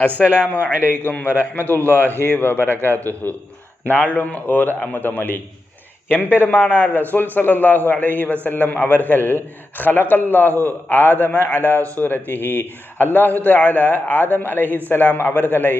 அஸ்ஸலாமு அலைக்கும் வரமத்துல்லாஹி வபரகாத்துஹு. நாளும் ஓர் அமுதமொழி. எம்பெருமானார் ரசூல் ஸல்லல்லாஹு அலைஹி வசல்லம் அவர்கள் ஹலகல்லாஹு ஆதம அலா சூரத்திஹி. அல்லாஹு அலா ஆதம் அலைஹிஸ்ஸலாம் அவர்களை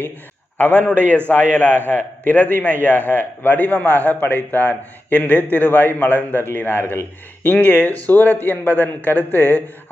அவனுடைய சாயலாக பிரதிமையாக வடிவமாக படைத்தான் என்று திருவாய் மலர்ந்தள்ளினார்கள் இங்கே சூரத் என்பதன் கருத்து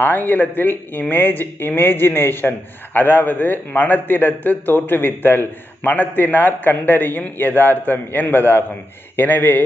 ஆங்கிலத்தில் இமேஜ் இமேஜினேஷன் அதாவது மனத்திடத்து தோற்றுவித்தல். மனத்தினார் கண்டறியும் யதார்த்தம் என்பதாகும். எனவே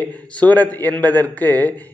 சூரத் என்பதற்கு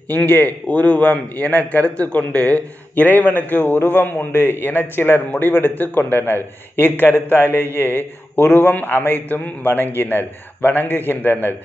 இங்கே உருவம் என கருத்து கொண்டு இறைவனுக்கு உருவம் உண்டு என சிலர் முடிவெடுத்து கொண்டனர். இக்கருத்தாலேயே உருவம் அமைத்தும் வணங்கினர் வணங்குகின்றனர்.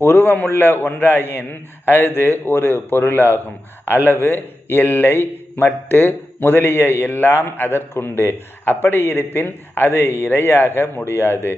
உருவமுள்ள ஒன்றாயின் அது ஒரு பொருளாகும். அளவு எல்லை மட்டு முதலிய எல்லாம் அதற்குண்டு. அப்படி இருப்பின் அது இரையாக முடியாது.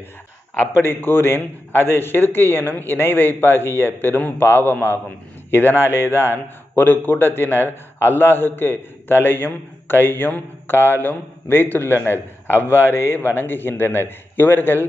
அப்படி கூறின் அது ஷிர்கு எனும் இணை வைப்பாகிய பெரும் பாவமாகும். இதனாலேதான் ஒரு கூட்டத்தினர் அல்லாஹுக்கு தலையும் கையும் காலும் வைத்துள்ளனர். அவ்வாறே வணங்குகின்றனர். இவர்கள்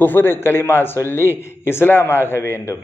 குஃபுரு கலிமா சொல்லி இஸ்லாமாக வேண்டும்.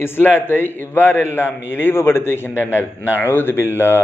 இஸ்லாத்தை இவ்வாறெல்லாம் இழிவுபடுத்துகின்றனர். நழுது பில்லா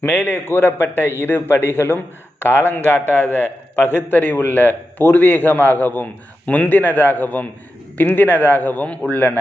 மேலே கூறப்பட்ட இரு படிகளும் காலங்காட்டாத பகுத்தறிவுள்ள பூர்வீகமாகவும் முந்தினதாகவும் பிந்தினதாகவும் உள்ளன.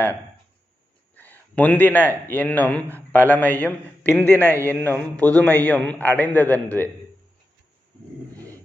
முந்தின என்னும் பழமையும் பிந்தின என்னும் புதுமையும் அடைந்ததன்று.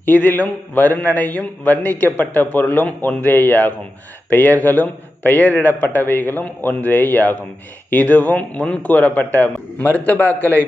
இதிலும் வருணனையும் வர்ணிக்கப்பட்ட பொருளும் ஒன்றேயாகும். பெயர்களும் பெயரிடப்பட்டவைகளும் ஒன்றேயாகும். இதுவும் முன் கூறப்பட்ட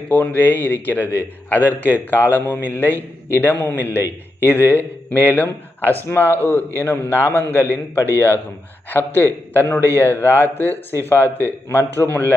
போன்றே இருக்கிறது. அதற்கு காலமும் இல்லை இடமும் இல்லை. இது மேலும் அஸ்மாஉ எனும் நாமங்களின் படியாகும். ஹக்கு தன்னுடைய ராத்து சிஃபாத்து மற்றுமுள்ள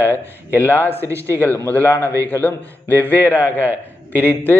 எல்லா சிருஷ்டிகள் முதலானவைகளும் வெவ்வேறாக பிரித்து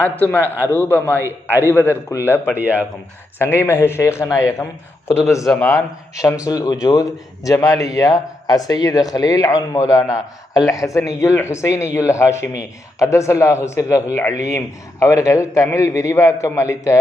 ஆத்ம அரூபமாய் அறிவதற்குள்ள படியாகும் சங்கைமக ஷேகநாயகம் குதுபுஸ்ஸமான் ஷம்சுல் உஜூத் ஜமாலியா அசையீத் ஹலீல் அவுன் மௌலானா அல் ஹசனியுல் ஹுசைனியுல் ஹாஷிமி கதசல்லா ஹுசிர்ரஹுல் அலீம் அவர்கள் தமிழ் விரிவாக்கம் அளித்த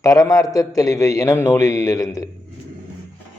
பரமார்த்த தெளிவு எனும் நூலிலிருந்து.